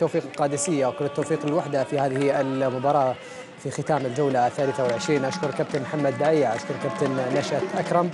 التوفيق القادسية وكل التوفيق للوحدة في هذه المباراة في ختام الجولة الثالثة والعشرين. أشكر كابتن محمد دعية أشكر كابتن نشأت أكرم.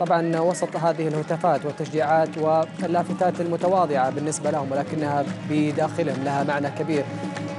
طبعا وسط هذه الهتافات والتشجيعات واللافتات المتواضعة بالنسبة لهم ولكنها بداخلهم لها معنى كبير.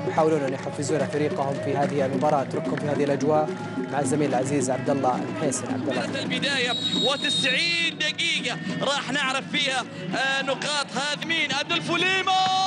يحاولون أن يحفزون فريقهم في هذه المباراة. اترككم في هذه الأجواء مع الزميل العزيز عبد الله المحيسن عبد الله. البداية و90 دقيقة راح نعرف فيها آه، نقاط هذه. مين؟ عبد الفليمه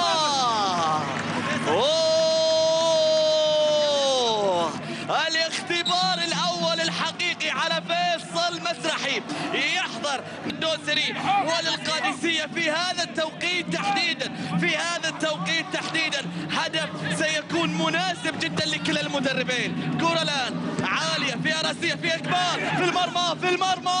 يحضر الدوسري وللقادسية في هذا التوقيت تحديدا في هذا التوقيت تحديدا هدف سيكون مناسب جدا لكل المدربين. كرة الان عالية فيها راسيه فيها إقبال في المرمى في المرمى!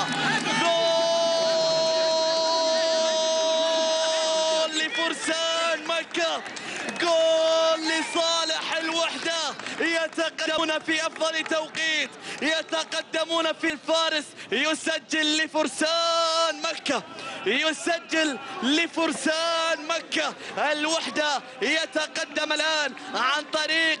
يتقدمون في أفضل توقيت يتقدمون في الفارس يسجل لفرسان مكة يسجل لفرسان مكة. الوحدة يتقدم الآن عن طريق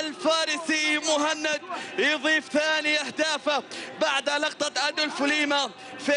الفارسي مهند يضيف ثاني أهدافه بعد لقطة أدولف ليما في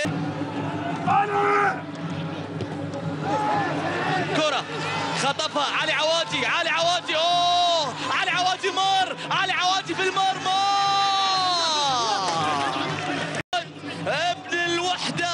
كرة. خطفها علي عواجي علي علي عواجي في المرمى! ابن الوحدة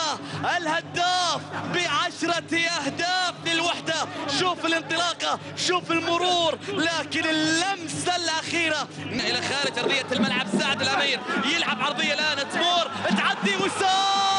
الهداف بعشرة أهداف للوحدة شوف الانطلاقة شوف المرور لكن اللمسة الأخيرة إلى خارج أرضية الملعب سعد الأمير يلعب عرضية الآن. تمور تعدي وسام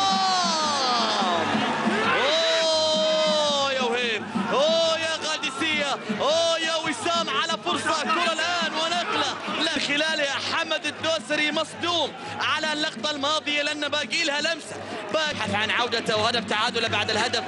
الدوسري مصدوم على اللقطة الماضية لأن باقي لها لمسة. باحث عن عودته وهدف تعادله بعد الهدف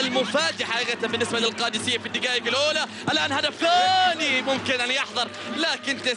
المفاجئ حقيقة بالنسبة للقادسية في الدقائق الأولى. الآن هدف ثاني ممكن أن يحضر لكن تس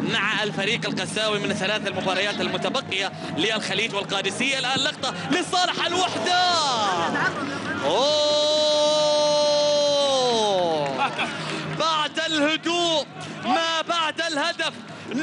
مع الفريق القساوي من الثلاث المباريات المتبقية للخليج والقادسية الآن لقطة لصالح الوحدة. أوه!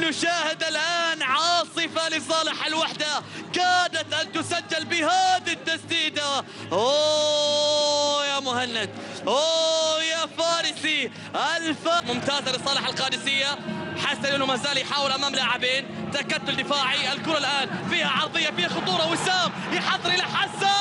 نشاهد الآن عاصفة لصالح الوحدة كادت أن تسجل بهذه التسديدة. أوه يا مهند. أوه يا فارسي. ألف. ممتازة لصالح القادسية. حسن إنه ما زال يحاول أمام لاعبين. تكتل دفاعي. الكرة الآن فيها عرضية فيها خطورة. وسام يحضر إلى حسن.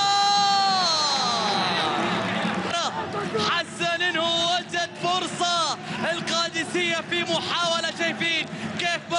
حسن وجد فرصة. القادسية في محاولة شايفين.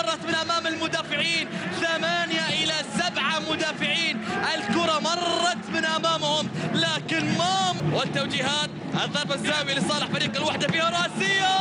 مرت من أمام المدافعين ثمانية إلى سبعة مدافعين. الكرة مرت من أمامهم لكن ما والتوجيهات الضربه الزاوية لصالح فريق الوحدة فيها راسيه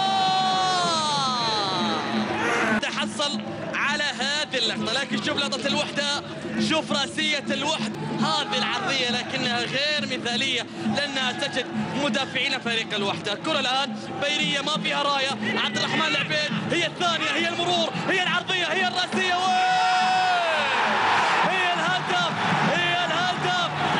تحصل على هذه اللقطة لكن شوف لقطة الوحدة شوف رأسية الوحدة. هذه العرضية لكنها غير مثالية لأنها تجد مدافعين فريق الوحدة. الكرة الآن بيرية ما فيها راية. عبد الرحمن العبيد هي الثانية هي المرور هي العرضية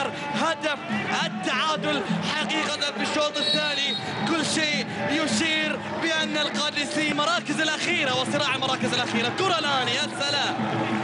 ليحضر هدف التعادل حقيقة في الشوط الثاني. كل شيء يشير بأن القادسي مراكز الأخيرة وصراع المراكز الأخيرة. كرة الآن يا سلام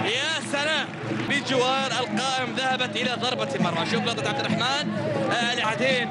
يا سلام. بجوار القائم ذهبت إلى ضربة المرمى شوف لقطة عبد الرحمن. آه العدين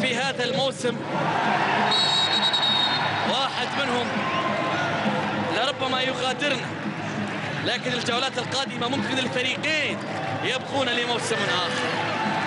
في هذا الموسم. واحد منهم لربما يغادرنا لكن الجولات القادمة ممكن الفريقين يبقون لموسم آخر.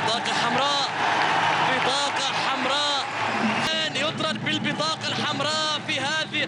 بطاقة حمراء. بطاقة حمراء. يطرد بالبطاقة الحمراء في هذه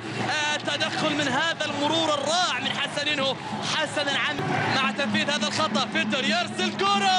التدخل من هذا المرور الرائع من حسنينه حسنا عن مع تنفيذ هذا الخطأ فيتر يرسل كرة.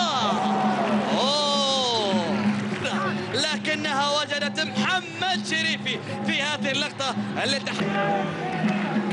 لكنها وجدت محمد شريفي في هذه اللقطة اللي تح...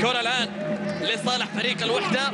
كرة الآن لصالح فريق الوحدة.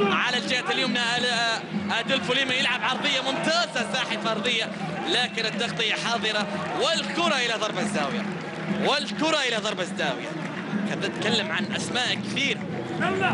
على الجهة اليمنى أدولفو ليما يلعب عرضية ممتازة ساحة أرضية لكن التغطية حاضرة. والكرة إلى ضرب الزاوية. والكرة إلى ضرب الزاوية. كنت نتكلم عن أسماء كثير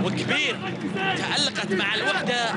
وكبير تألقت مع الوحدة.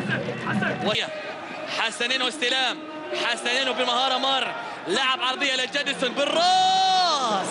حسنين واستلام حسنين وبمهارة مر. لعب عرضية لجادسون بالراس.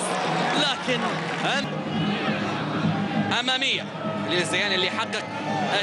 لكن أمامية. للزيان اللي حقق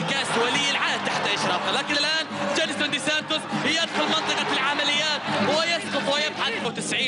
كأس ولي العهد تحت إشرافه لكن الآن جادسون دي سانتوس يدخل منطقة العمليات ويسقط ويبحث. 90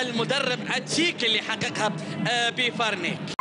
المدرب التشيك اللي حققها بفارنيك.